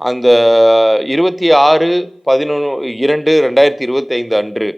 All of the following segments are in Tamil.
அந்த இருபத்தி ஆறு பதினொன்று இரண்டு ரெண்டாயிரத்தி இருபத்தைந்து அன்று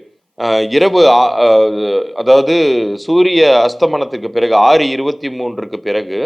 இரவு அதாவது சூரிய அஸ்தமனத்துக்கு பிறகு ஆறு இருபத்தி மூன்றுக்கு பிறகு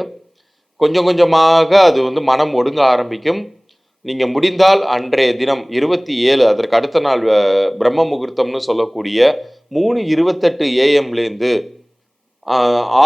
கொஞ்சம் கொஞ்சமாக அது வந்து மனம் ஒடுங்க ஆரம்பிக்கும். நீங்கள் முடிந்தால் அன்றைய தினம் இருபத்தி ஏழு அதற்கு அடுத்த நாள் பிரம்ம முகூர்த்தம்னு சொல்லக்கூடிய மூணு இருபத்தெட்டு ஏஎம்லேருந்து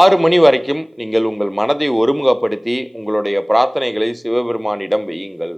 ஆறு மணி வரைக்கும் நீங்கள் உங்கள் மனதை ஒருமுகப்படுத்தி உங்களுடைய பிரார்த்தனைகளை சிவபெருமானிடம் வையுங்கள்.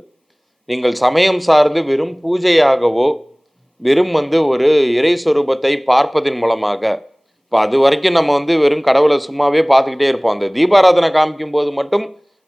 நீங்கள் சமயம் சார்ந்து வெறும் பூஜையாகவோ வெறும் வந்து ஒரு இறை சொரூபத்தை பார்ப்பதன் மூலமாக. இப்போ அது வரைக்கும் நம்ம வந்து வெறும் கடவுளை சும்மாவே பார்த்துக்கிட்டே இருப்போம். அந்த தீபாராதனை காமிக்கும் போது மட்டும்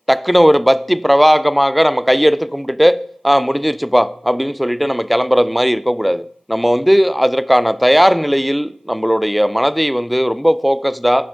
டக்குன்னு ஒரு பக்தி பிரவாகமாக நம்ம கையெடுத்து கும்பிட்டுட்டு ஆ முடிஞ்சிருச்சுப்பா அப்படின்னு சொல்லிட்டு நம்ம கிளம்புறது மாதிரி இருக்கக்கூடாது. நம்ம வந்து அதற்கான தயார் நிலையில் நம்மளுடைய மனதை வந்து ரொம்ப ஃபோக்கஸ்டாக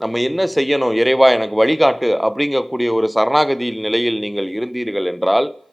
நம்ம என்ன செய்யணும்? இறைவா எனக்கு வழிகாட்டு அப்படிங்கக்கூடிய ஒரு சரணாகதியில் நிலையில் நீங்கள் இருந்தீர்கள் என்றால்